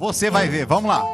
Você vai ver, vamos lá.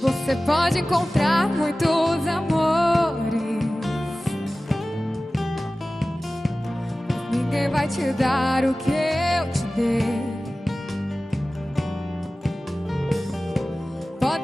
Você pode encontrar muitos amores. Ninguém vai te dar o que eu te dei.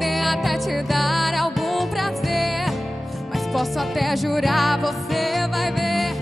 Podem até te dar algum prazer. Mas posso até jurar, você vai ver.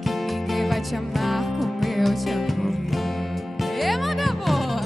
Que ninguém vai te amar como eu te amei. Ê, manda boa!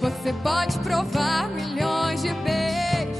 Você pode provar milhões de beijos.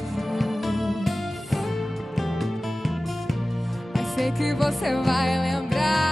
Mas sei que você vai lembrar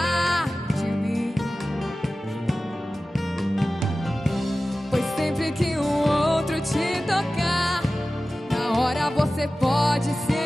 você pode se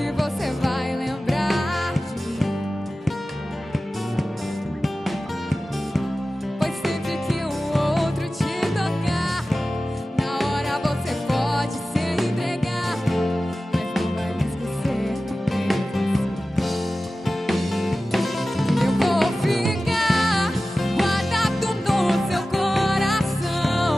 que você vai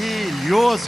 Maravilhoso.